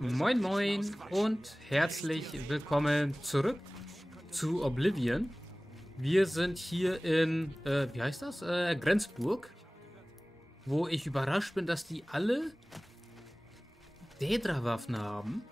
Moin Moin und herzlich willkommen zurück zu Oblivion. Wir sind hier in, äh, wie heißt das? Äh, Grenzburg. Wo ich überrascht bin, dass die alle Dedra-Waffen haben.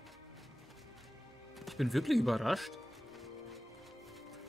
Ich bin wirklich überrascht.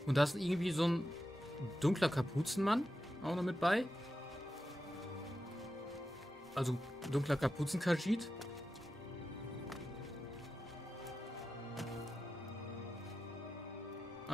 Und da ist irgendwie so ein dunkler Kapuzenmann auch noch mit bei. Also dunkler Kapuzenkajit.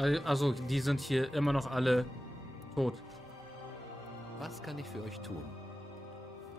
Also, die sind hier immer noch alle tot. Was kann ich für euch tun?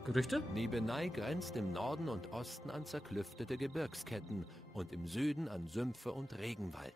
Gerüchte? Nibenai grenzt im Norden und Osten an zerklüftete Gebirgsketten und im Süden an Sümpfe und Regenwald.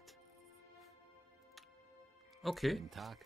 Okay. Den Tag.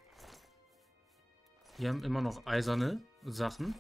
Die haben immer noch eiserne Sachen.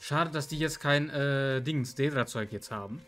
Schade, dass die jetzt kein äh, Dings, Dedra-Zeug jetzt haben.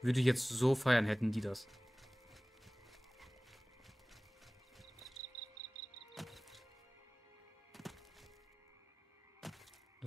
Würde ich jetzt so feiern, hätten die das.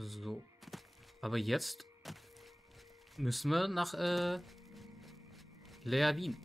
So. Aber jetzt müssen wir nach äh, Leavin.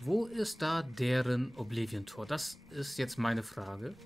Wo ist da deren Oblivion-Tor? Das ist jetzt meine Frage.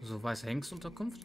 So, weiße Hengst-Unterkunft.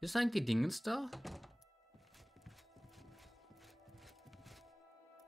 Ist eigentlich Dingens da?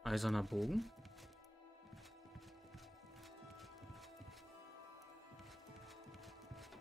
Eiserner Bogen.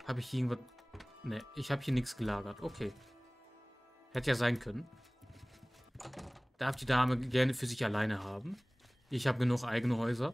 Habe ich hier irgendwas... Ne, ich habe hier nichts gelagert. Okay. Hätte ja sein können. Darf die Dame gerne für sich alleine haben. Ich habe genug eigene Häuser.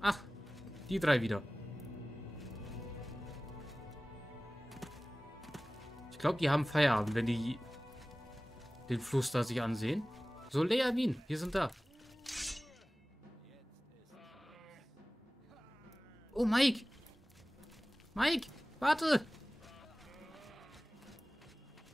Ach, die drei wieder. Ich glaube, die haben Feierabend, wenn die den Fluss da sich ansehen. So, Lea Wien, wir sind da. Oh, Mike. Mike, warte.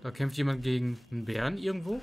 Da kämpft jemand gegen einen Bären irgendwo.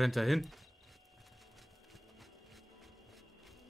Rennt er hin?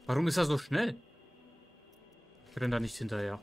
Warum ist er so schnell? Rennt er nicht hinterher.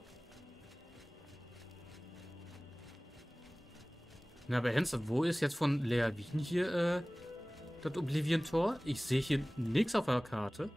Na, aber ernsthaft, wo ist jetzt von Lea Wien hier äh, das Oblivion-Tor? Ich sehe hier nichts auf der Karte.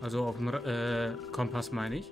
Also auf dem äh, Kompass meine ich.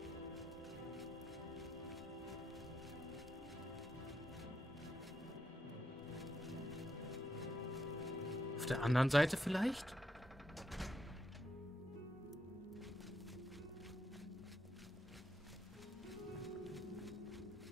Der anderen Seite vielleicht?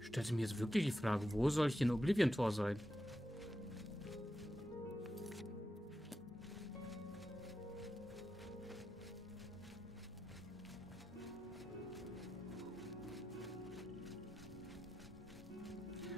Stellte mir jetzt wirklich die Frage, wo soll ich den Oblivion-Tor sein?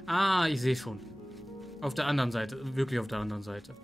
Ah, ich sehe schon. Auf der anderen Seite. Wirklich auf der anderen Seite.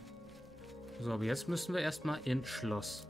So, aber jetzt müssen wir erstmal ins Schloss.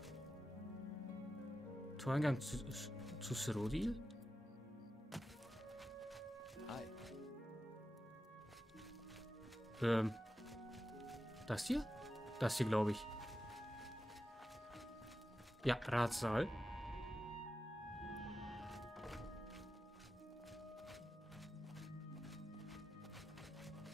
Toreingang zu, zu Serodil? Hi. Ähm. Das hier? Das hier, glaube ich. Ja, Ratssaal.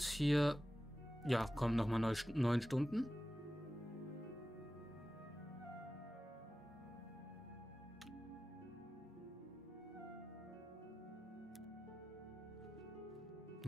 Und hier, ja, kommen nochmal neun, neun Stunden.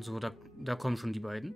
So, da, da kommen schon die beiden.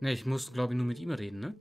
Ne, ich muss, glaube ich, nur mit ihm reden, ne?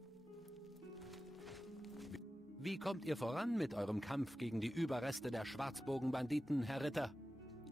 Wie kommt ihr voran mit eurem Kampf gegen die Überreste der Schwarzbogenbanditen, Herr Ritter?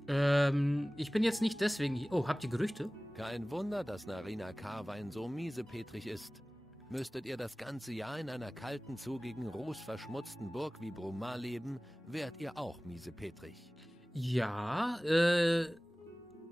Ähm, ich bin jetzt nicht deswegen hier. Oh, habt ihr Gerüchte? Kein Wunder, dass Narina Karwein so miesepetrig ist. Müsstet ihr das ganze Jahr in einer kalten, zugigen, rußverschmutzten Burg wie Brumar leben, wärt ihr auch miesepetrig. Ja, äh,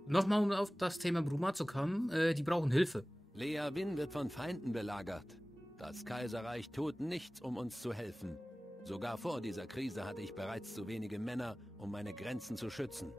nochmal um auf das Thema Brumar zu kommen, äh, die brauchen Hilfe. Lea Win wird von Feinden belagert. Das Kaiserreich tut nichts, um uns zu helfen. Sogar vor dieser Krise hatte ich bereits zu wenige Männer, um meine Grenzen zu schützen.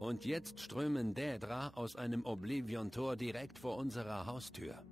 Und jetzt strömen Dädra aus einem Oblivion-Tor direkt vor unserer Haustür.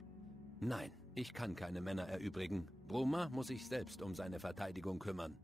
Nein, ich kann keine Männer erübrigen. Bruma muss sich selbst um seine Verteidigung kümmern.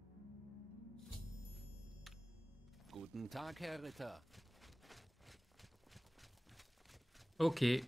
Guten Tag, Herr Ritter. Okay,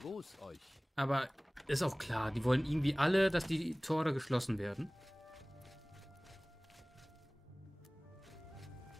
Gruß euch. aber ist auch klar, die wollen irgendwie alle, dass die Tore geschlossen werden.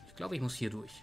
Ich glaube, ich muss hier durch.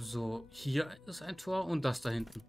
So, hier ist ein Tor und das da hinten.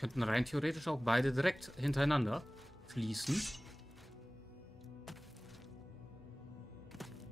Könnten rein theoretisch auch beide direkt hintereinander fließen.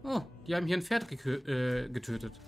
Oh, die haben hier ein Pferd äh, getötet.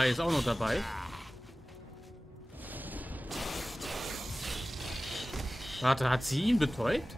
Schiebelei ist auch noch dabei. Warte, hat sie ihn betäubt?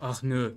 Ach nö.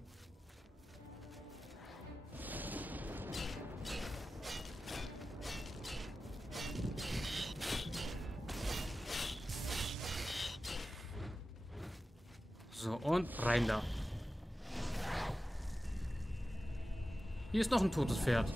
Hier ist noch ein totes Pferd.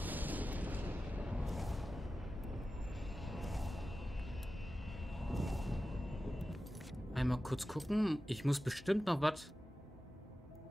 Einmal kurz gucken. Ich muss bestimmt noch was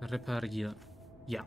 reparieren. Ja.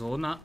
So, na.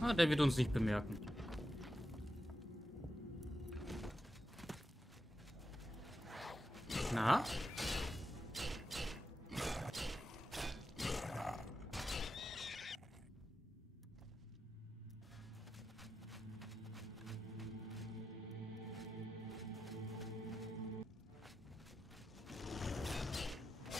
Ah, der wird uns nicht bemerken.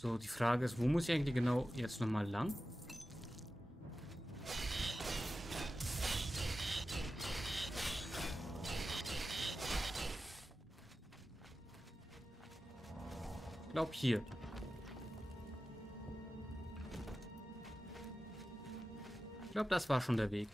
So, die Frage ist, wo muss ich eigentlich genau jetzt nochmal lang? Ich glaube hier. Ich glaube, das war schon der Weg.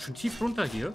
Ganz schön tief runter hier.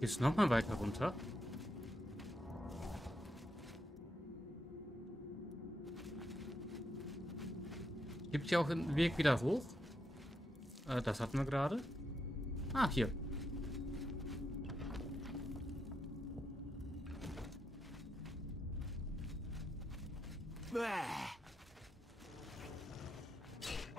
Geht's nochmal weiter runter? Gibt ja auch einen Weg wieder hoch. Äh, das hatten wir gerade. Ah, hier.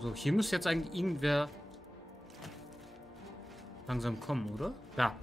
So, hier müsste jetzt eigentlich irgendwer langsam kommen, oder? Da.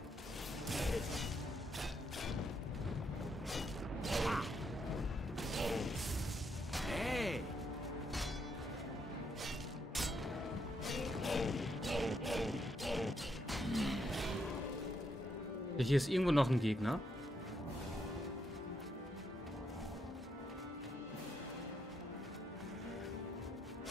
Hier ist irgendwo noch ein Gegner.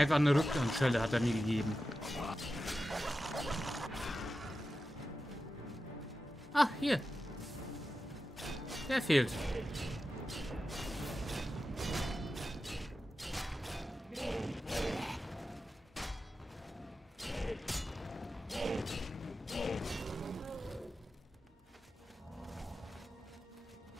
Einfach eine Rückanschelle hat er mir gegeben. Ah, hier. Der fehlt.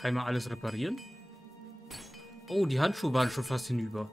Einmal alles reparieren. Oh, die Handschuhe waren schon fast hinüber.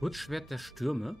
Kurzschwert der Stürme.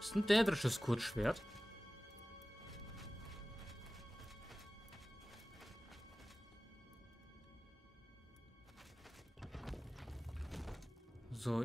Ist ein dädrisches Kurzschwert. So.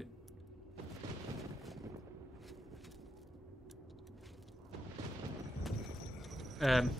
Ähm.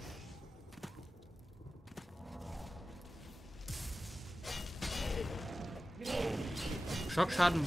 Schockschaden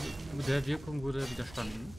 der Wirkung wurde widerstanden.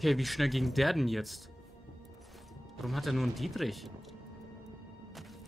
Okay, wie schnell ging der denn jetzt? Warum hat er nur einen Dietrich?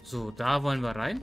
So, da wollen wir rein.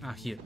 Ach, hier.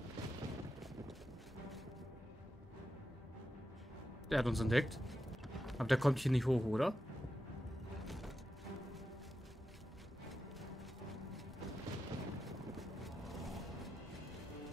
Hat uns entdeckt. Aber der kommt hier nicht hoch, oder?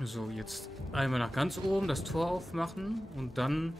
So, jetzt einmal nach ganz oben das Tor aufmachen und dann...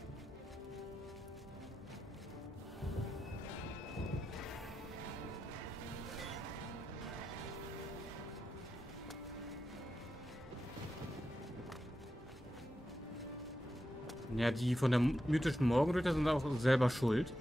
die von der mythischen Morgenritter sind auch selber schuld.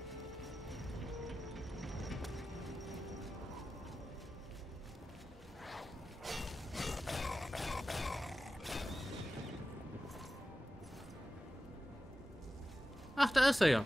Ach, da ist er ja.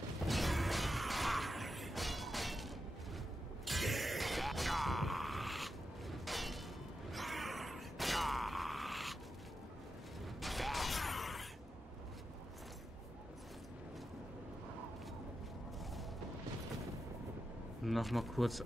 Noch mal kurz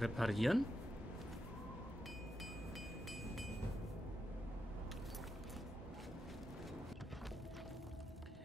reparieren.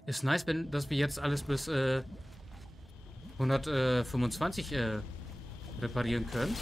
Ist nice, wenn, dass wir jetzt alles bis äh, 125 äh, reparieren können.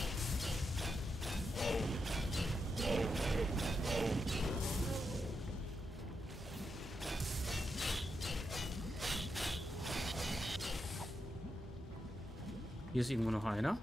Hier ist irgendwo noch einer.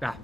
Da.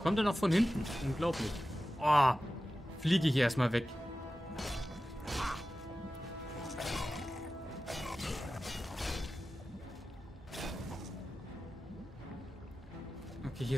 Kommt er noch von hinten? Unglaublich. Oh, fliege ich erstmal weg.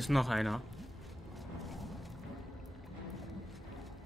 Ist noch einer.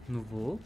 Nur wo?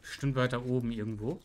Bestimmt weiter oben irgendwo.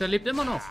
Der lebt immer noch.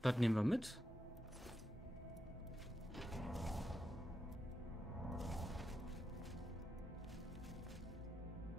Das nehmen wir mit.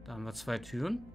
Da haben wir zwei Türen.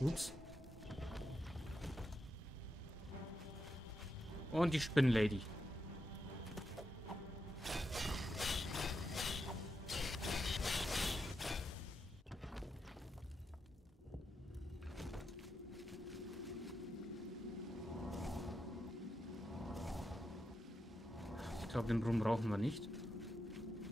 Ups. Und die Spinnenlady. Ich glaube, den Brunnen brauchen wir nicht.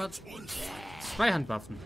Immer Zweihandwaffen?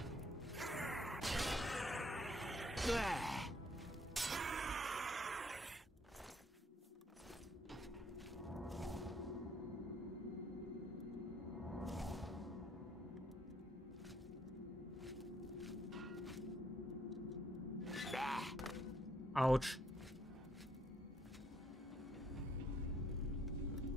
Autsch.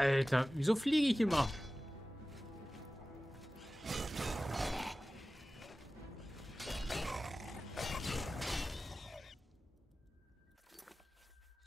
Alter, wieso fliege ich immer?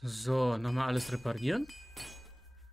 So, nochmal alles reparieren.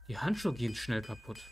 Die Handschuhe gehen schnell kaputt.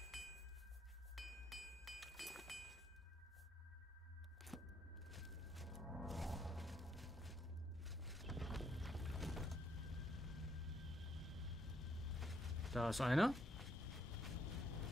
Da ist einer.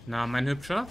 Na, mein Hübscher.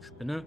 Spinne.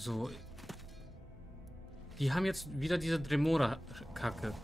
So. Die haben jetzt wieder diese Dremora-Kacke.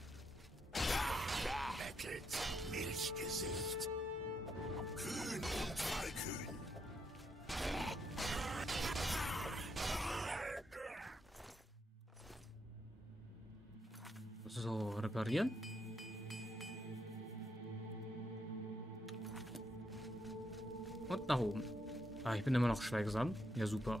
Schweigsam. Ja, super.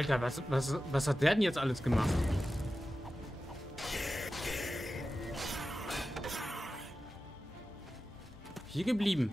Alter, was, was, was hat der denn jetzt alles gemacht? Hier geblieben.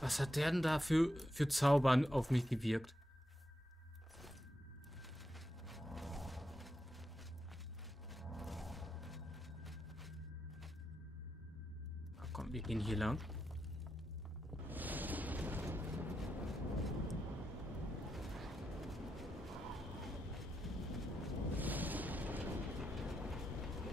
Was hat der denn da für, für Zaubern auf mich gewirkt?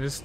Mist.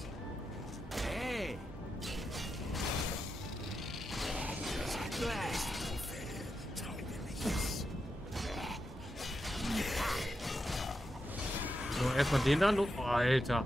So, erstmal den da. Oh, Alter.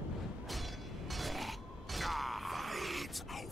Weit auf.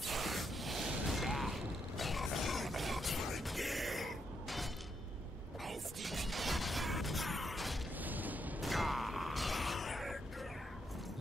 Auf die Knie.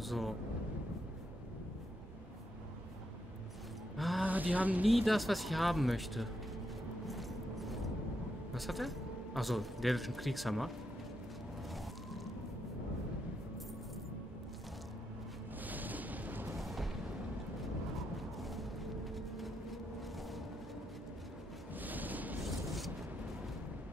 So. Ah, die haben nie das, was ich haben möchte. Was hat er? Achso, der ist ein Kriegshammer.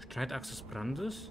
Streitachse des Brandes.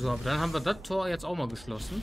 So, aber dann haben wir das Tor jetzt auch mal geschlossen.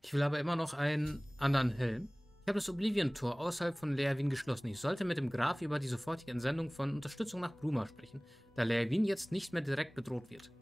Ich will aber immer noch einen anderen Helm. Ich habe das Oblivion-Tor außerhalb von Leerwin geschlossen. Ich sollte mit dem Graf über die sofortige Entsendung von Unterstützung nach Bruma sprechen, da Leerwin jetzt nicht mehr direkt bedroht wird.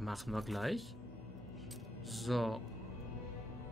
Machen wir gleich. So.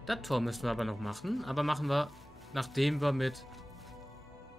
Das Tor müssen wir aber noch machen. Aber machen wir, nachdem wir mit,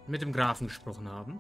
mit dem Grafen gesprochen haben.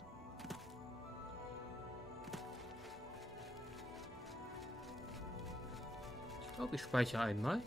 Ich glaube, ich speichere einmal.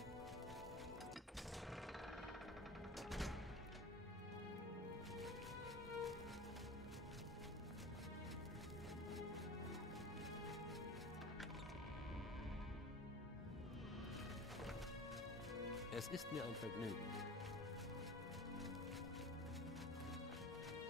Ist mir ein Vergnügen.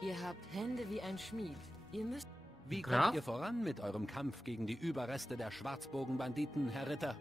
Ihr habt Hände wie ein Schmied. Ihr müsst. Wie Graf? kommt ihr voran mit eurem Kampf gegen die Überreste der Schwarzbogenbanditen, Herr Ritter?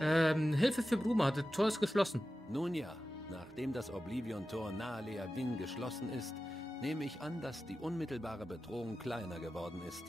Ähm, Hilfe für Bruma. Das Tor ist geschlossen. Nun ja, nachdem das Oblivion-Tor nahe Leavin geschlossen ist, nehme ich an, dass die unmittelbare Bedrohung kleiner geworden ist.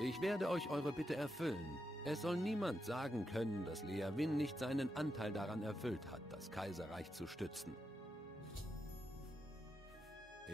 Ich werde euch eure Bitte erfüllen. Es soll niemand sagen können, dass Leavin nicht seinen Anteil daran erfüllt hat, das Kaiserreich zu stützen.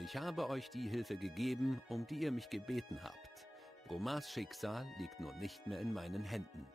Ich habe euch die Hilfe gegeben, um die ihr mich gebeten habt. Brumas Schicksal liegt nur nicht mehr in meinen Händen.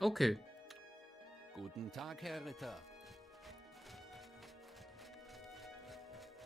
Okay. Guten Tag, Herr Ritter.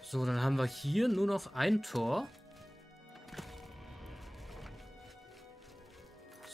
So, dann haben wir hier nur noch ein Tor.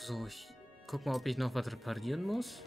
So, ich guck mal, ob ich noch was reparieren muss.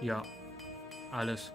Ja, alles.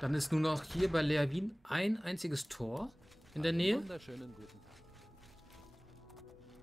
Dann ist nur noch hier bei Leavin ein einziges Tor in der Nähe. Wunderschönen guten Tag.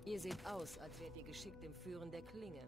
Ihr seht aus, als wärt ihr geschickt im Führen der Klinge.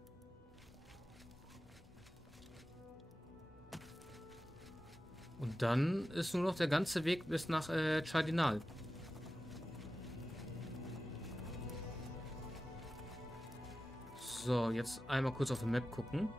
Und dann ist nur noch der ganze Weg bis nach äh, Chardinal. So, jetzt einmal kurz auf die Map gucken.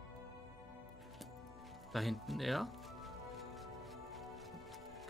Da hinten er.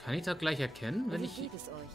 Kann ich das gleich erkennen, wenn Wie ich... geht es euch?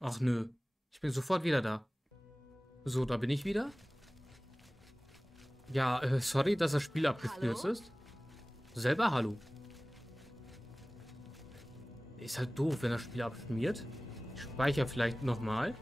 Ach nö. Ich bin sofort wieder da. So, da bin ich wieder. Ja, äh, sorry, dass das Spiel abgestürzt Hallo? ist. Selber Hallo. Ist halt doof, wenn das Spiel abschmiert. Ich speichere vielleicht nochmal.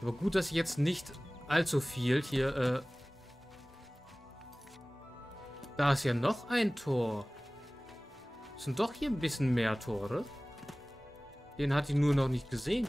Aber gut, dass ich jetzt nicht allzu viel hier, äh... Da ist ja noch ein Tor. Sind doch hier ein bisschen mehr Tore. Den hat ich nur noch nicht gesehen.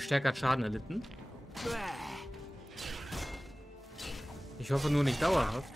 Meine Stärke hat Schaden erlitten. Ich hoffe nur nicht dauerhaft.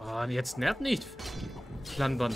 Oh, jetzt nervt nicht. Flanband.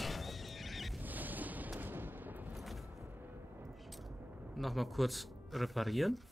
Nochmal kurz reparieren.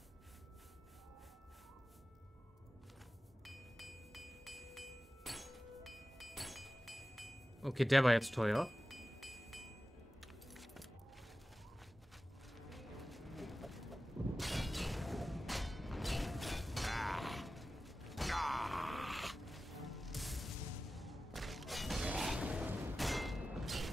Okay, der war jetzt teuer.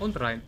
Und rein.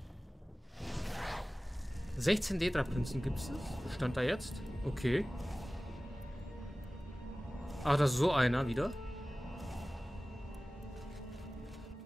16 Detra-Prinzen gibt es. Stand da jetzt? Okay. Ach, das ist so einer wieder.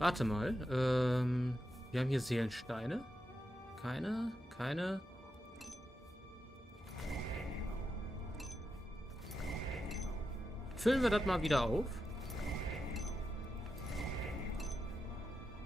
Warte mal. Ähm, wir haben hier Seelensteine. Keine, keine. Füllen wir das mal wieder auf.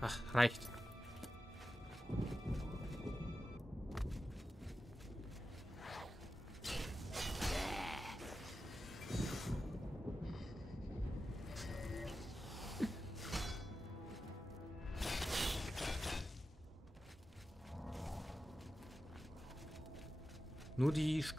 Ach, reicht.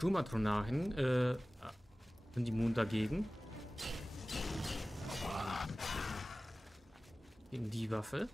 Sturmatronarchen äh, sind immun dagegen. Gegen die Waffe.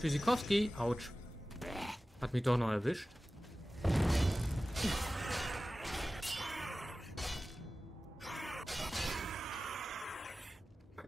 Tschüssikowski. Autsch. Hat mich doch noch erwischt.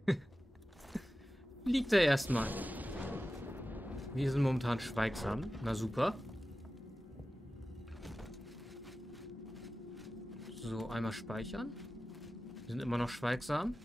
Liegt er erstmal. Wir sind momentan schweigsam. Na super. So, einmal speichern. Wir sind immer noch schweigsam.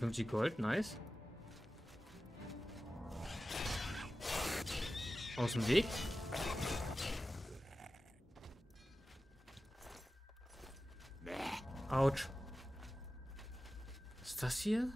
...55 Gold, nice. Aus dem Weg. Autsch. Ist das hier?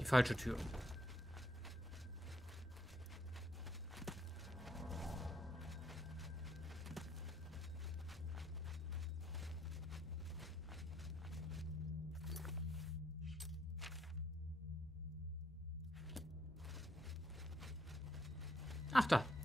Die falsche Tür.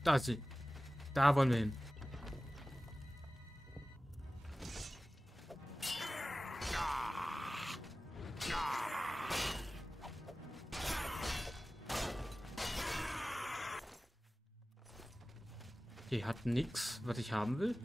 Da ist sie. Da wollen wir hin. Die hat nichts, was ich haben will.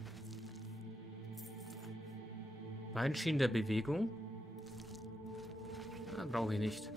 Beinschienen der Bewegung. Ah, brauche ich nicht.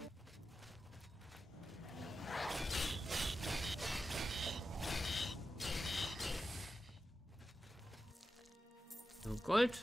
Gold.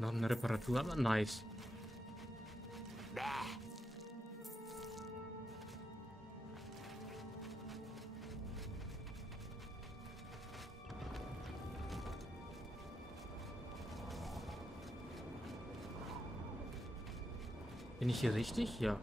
Noch eine Reparatur, aber nice. Bin ich hier richtig? Ja.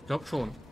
Ich glaube schon.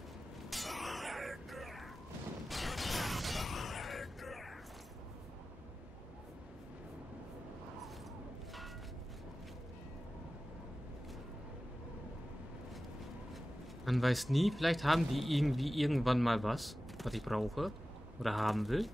Man weiß nie, vielleicht haben die irgendwie irgendwann mal was, was ich brauche oder haben will.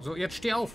So, jetzt steh auf.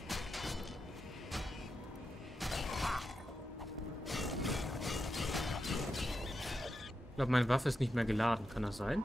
Glaube, meine Waffe ist nicht mehr geladen. Kann das sein?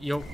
Jo.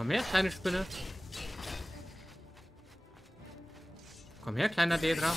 Komm her, kleine Spinne. Komm her, kleiner Dedra.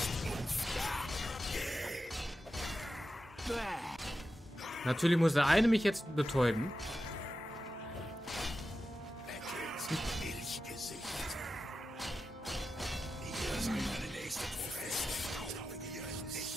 Natürlich muss der eine mich jetzt betäuben.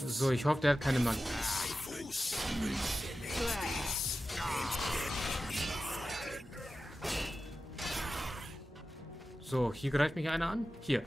So, ich hoffe, der hat keine Magie. So, hier greift mich einer an. Hier.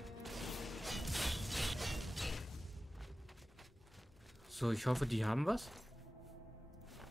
So, ich hoffe, die haben was.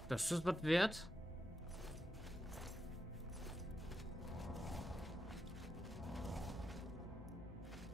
Das ist was wert.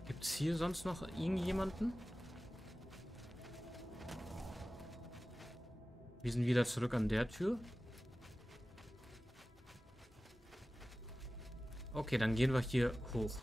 Gibt es hier sonst noch irgendjemanden? Wir sind wieder zurück an der Tür. Okay, dann gehen wir hier hoch.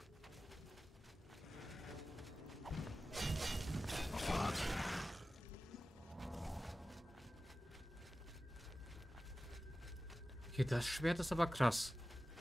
Okay, das Schwert ist aber krass,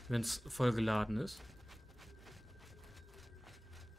wenn es voll geladen ist.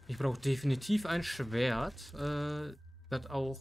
Ich brauche definitiv ein Schwert, äh, das auch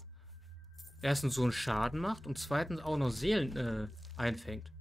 erstens so einen Schaden macht und zweitens auch noch Seelen äh, einfängt.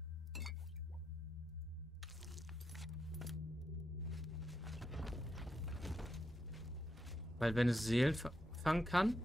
Weil wenn es Seelen fa- fangen kann...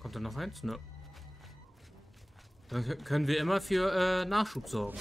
Kommt da noch eins? Ne. Dann kö- können wir immer für äh, Nachschub sorgen.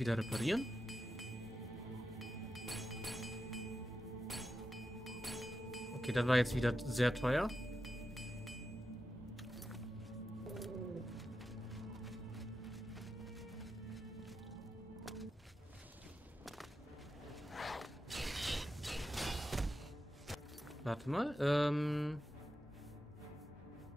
Wieder reparieren. Okay, das war jetzt wieder sehr teuer.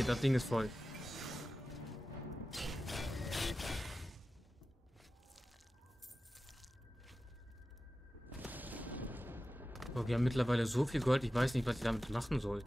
Okay, das Ding ist voll. Aber wir haben mittlerweile so viel Gold, ich weiß nicht, was ich damit machen soll.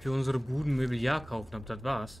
Für unsere Buden Mobiliar kaufen, aber das war's.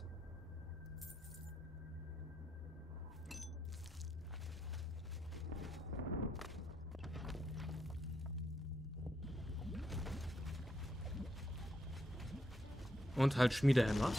Und halt Schmiedehämmer.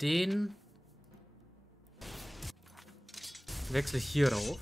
Denen wechsle ich hier rauf.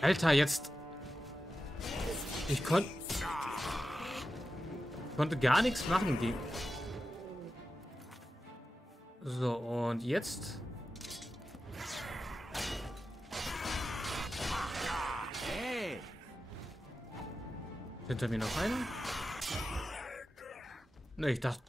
Alter, jetzt. Ich konnte. Konnte gar nichts machen gegen. So, und jetzt. Hinter mir noch einer? Ne, ich dachte.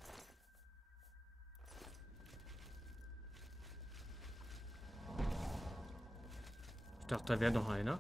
Ich dachte, da wäre noch einer.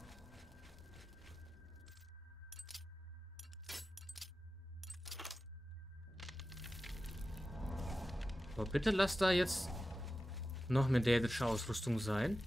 Aber bitte lass da jetzt noch medelische Ausrüstung sein.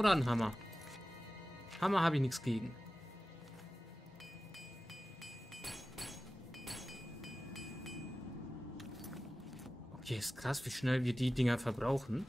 Oder ein Hammer. Hammer habe ich nichts gegen. Okay, ist krass, wie schnell wir die Dinger verbrauchen.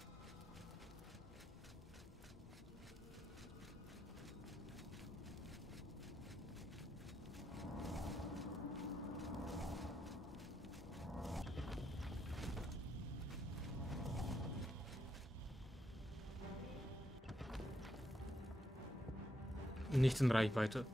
In Reichweite.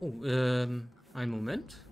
Oh, ähm, einen Moment.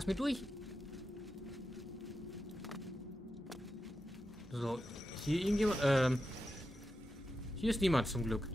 Lass mich durch. So, hier irgendjemand, ähm, hier ist niemand zum Glück.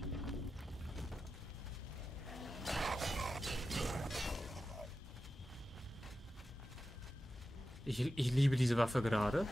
Ich, ich liebe diese Waffe gerade.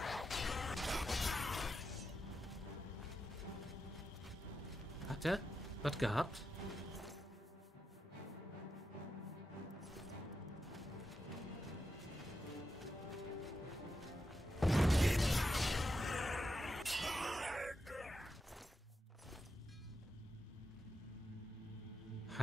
Hat er was gehabt?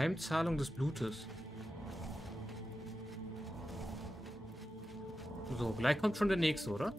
Heimzahlung des Blutes. So, gleich kommt schon der nächste, oder?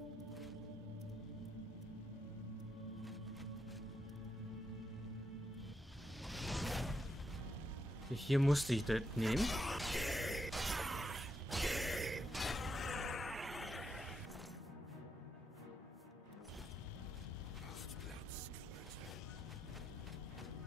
Hier musste ich das nehmen.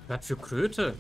Was für Kröte?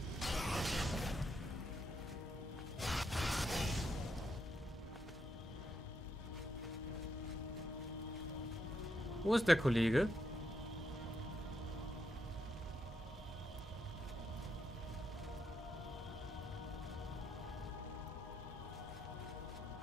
ist der Kollege?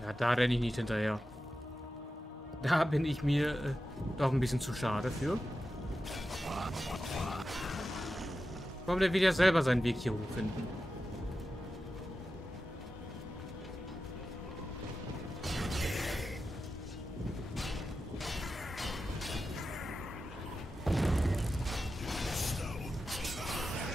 Ja, da renne ich nicht hinterher. Da bin ich mir äh, doch ein bisschen zu schade für. Warum der wieder selber seinen Weg hier hochfinden? finden?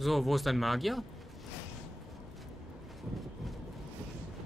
So, wo ist dein Magier?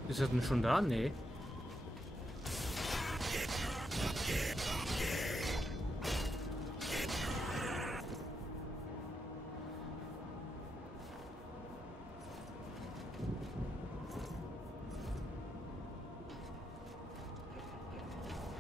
Ist er denn schon da? Nee.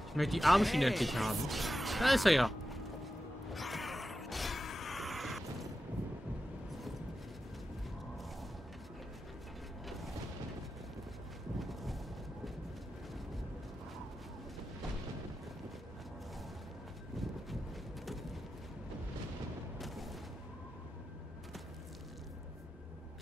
Ich möchte die Armschiene endlich haben. Da ist er ja.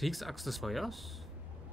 Kriegsaxt des Feuers?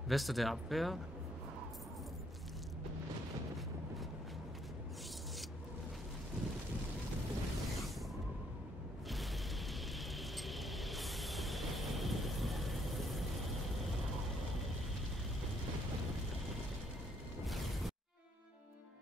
Weste der Abwehr?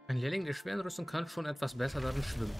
Ein Lehrling der schweren Rüstung kann schon etwas besser darin schwimmen.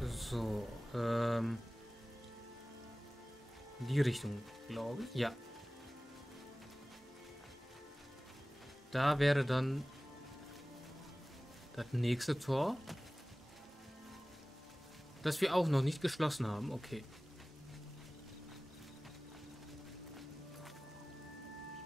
So, ähm... Die Richtung, glaube ich. Ja. Da wäre dann das nächste Tor. Das wir auch noch nicht geschlossen haben. Okay.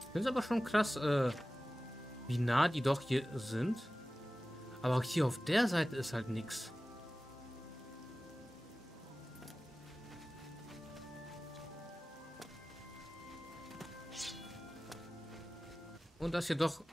Ich finde es aber schon krass, äh, wie nah die doch hier sind. Aber auch hier auf der Seite ist halt nichts. Und dass hier doch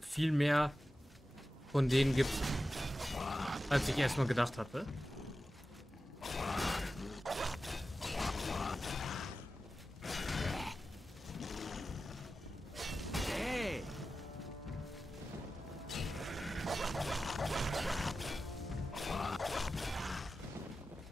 viel mehr von denen gibt, als ich erstmal gedacht hatte.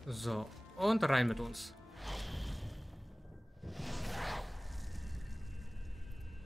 So, und rein mit uns.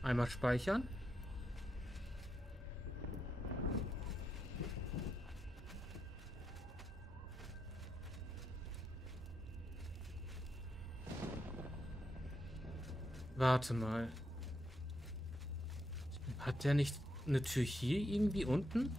Einmal speichern. Warte mal. Hat der nicht eine Tür hier irgendwie unten?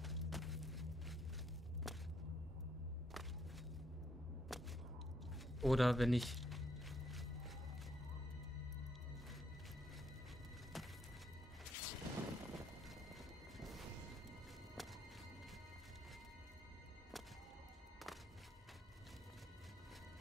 Oder wenn ich...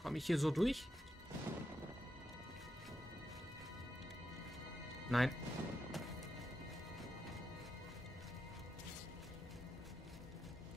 Komme ich hier so durch? Nein.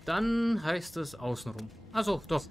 Dann heißt es außenrum. Also, doch.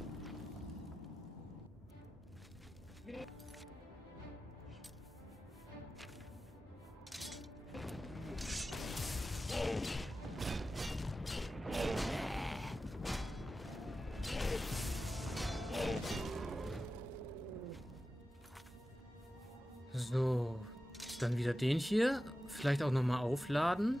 Dann wieder den hier. Vielleicht auch nochmal aufladen.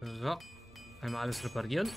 So, einmal alles reparieren.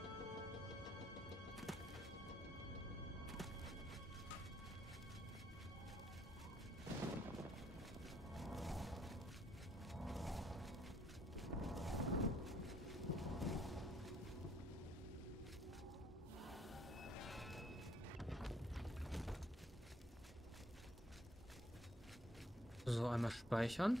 Speichern.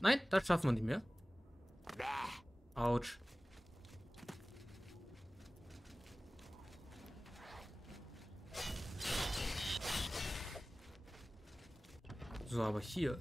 Nein, das schaffen wir nicht mehr. Autsch. So, aber hier.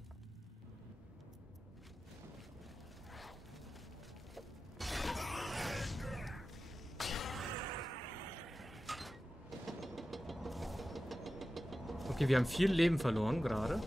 Okay, wir haben viel Leben verloren gerade.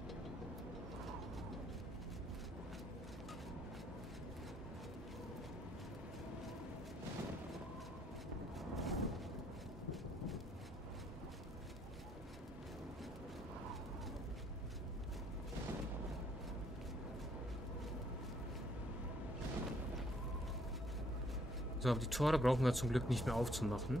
So, aber die Tore brauchen wir zum Glück nicht mehr aufzumachen.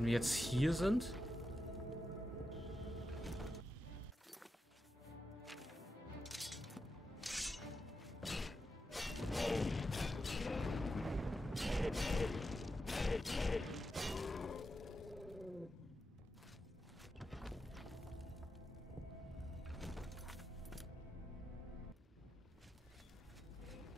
Wenn wir jetzt hier sind.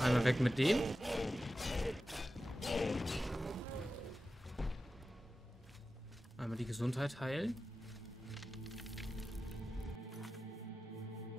Einmal weg mit dem. Einmal heilen.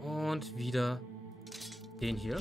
Und wieder den hier.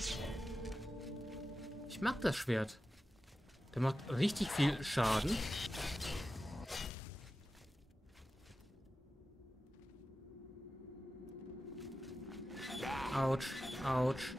Ich mag das Schwert. Der macht richtig viel Schaden. Autsch, Autsch,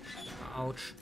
Autsch.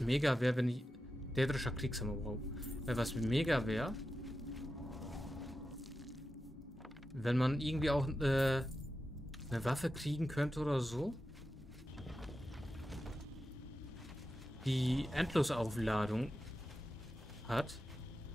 Mega wäre, wenn ich... Der Drescher Kriegshammer, wow. Was mega wäre... Wenn man irgendwie auch äh, eine Waffe kriegen könnte oder so. Die Endlosaufladung hat.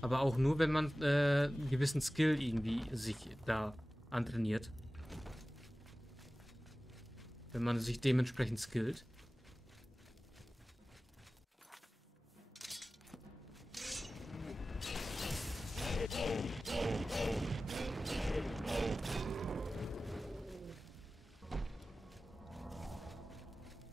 Aber auch nur, wenn man äh, einen gewissen Skill irgendwie sich da antrainiert. Wenn man sich dementsprechend skillt.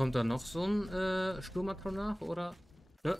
Kommt da noch so ein äh, Sturmatron nach, oder? Ja.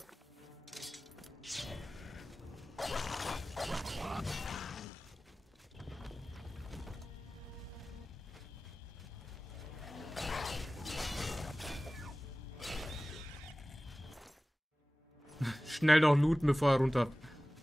Schnell noch looten, bevor er runter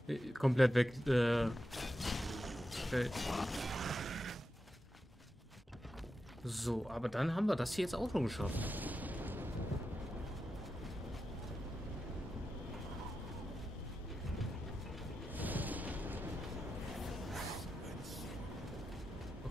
äh, komplett weg äh, fällt. So, aber dann haben wir das hier jetzt auch schon geschafft.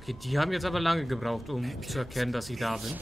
Okay, die haben jetzt aber lange gebraucht, um zu erkennen, dass ich da bin.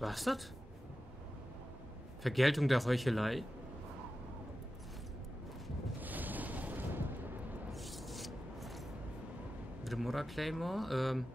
Was ist das? Vergeltung der Heuchelei. Remora Claymore. Ähm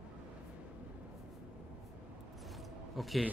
okay.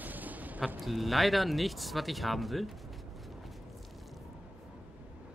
Hat leider nichts, was ich haben will.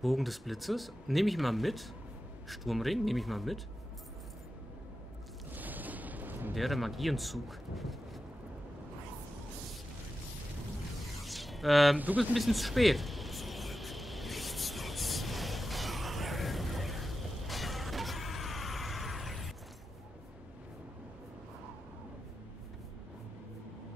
Bogen des Blitzes. Nehme ich mal mit. Sturmring nehme ich mal mit. Und der Magienzug. Ähm, du bist ein bisschen zu spät.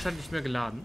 Gegenstand nicht mehr geladen.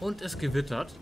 Und es gewittert.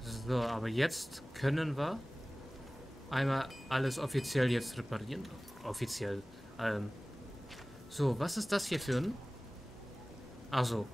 So, aber jetzt können wir einmal alles offiziell jetzt reparieren. Offiziell. Ähm. So, was ist das hier für ein Also.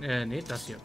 Äh, nee, das hier.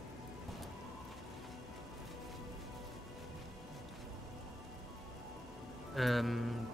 Ähm.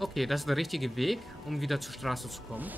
Okay, das ist der richtige Weg, um wieder zur Straße zu kommen.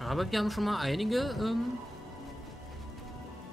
Aber wir haben schon mal einige ähm,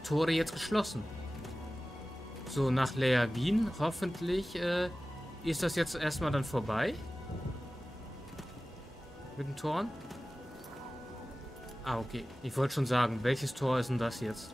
Tore jetzt geschlossen. So, nach Lea Wien. Hoffentlich äh, ist das jetzt erstmal dann vorbei. Mit den Toren. Ah, okay. Ich wollte schon sagen, welches Tor ist denn das jetzt?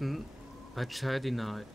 Denn bei Chardinal?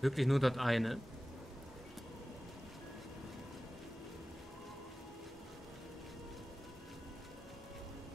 Wirklich nur das eine?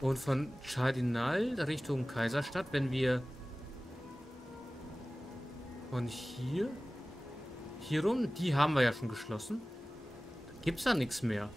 Und von Chardinal Richtung Kaiserstadt, wenn wir von hier hier rum, die haben wir ja schon geschlossen. Gibt es da nichts mehr.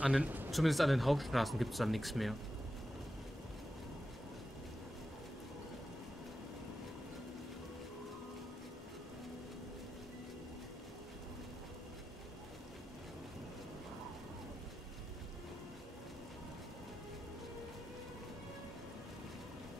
An den, zumindest an den Hauptstraßen gibt es da nichts mehr.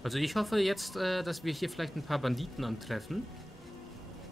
Also ich hoffe jetzt, äh, dass wir hier vielleicht ein paar Banditen antreffen,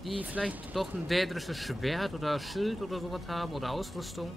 die vielleicht doch ein dädrisches Schwert oder Schild oder sowas haben oder Ausrüstung.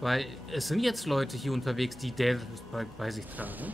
Weil es sind jetzt Leute hier unterwegs, die Dädrisches bei, bei sich tragen.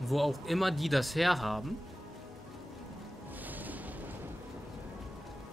Wo auch immer die das herhaben.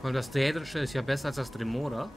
Weil das Dädrische ist ja besser als das Dremora.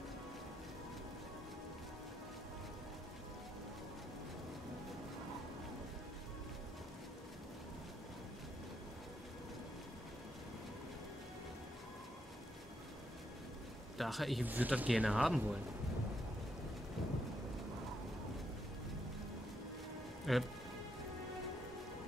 Daher, ich würde das gerne haben wollen. Äh,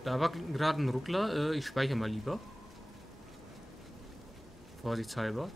da war gerade ein Ruckler. Äh, ich speichere mal lieber. Vorsichtshalber.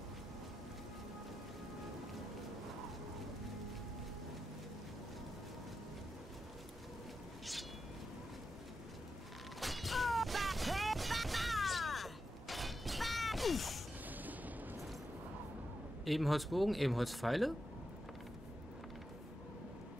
Ebenholzbogen, Ebenholzpfeile.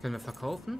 Können wir verkaufen.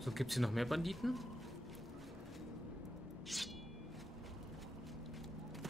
So, gibt es hier noch mehr Banditen?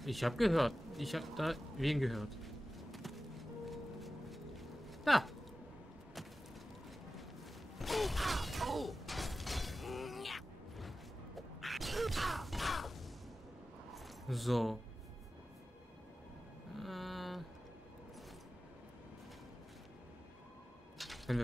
Ich habe gehört. Ich habe da wen gehört.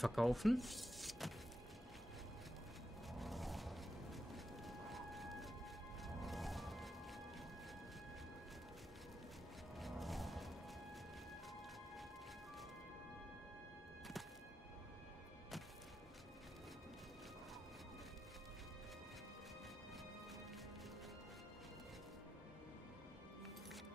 Verkaufen?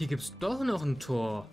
Hier gibt es doch noch ein Tor.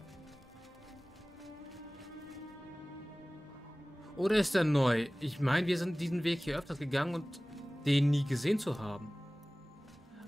Oder ist er neu? Ich meine, wir sind diesen Weg hier öfters gegangen und den nie gesehen zu haben.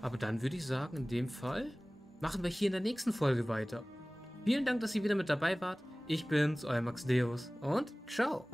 Aber dann würde ich sagen, in dem Fall machen wir hier in der nächsten Folge weiter. Vielen Dank, dass ihr wieder mit dabei wart. Ich bin's, euer Max Deus und ciao.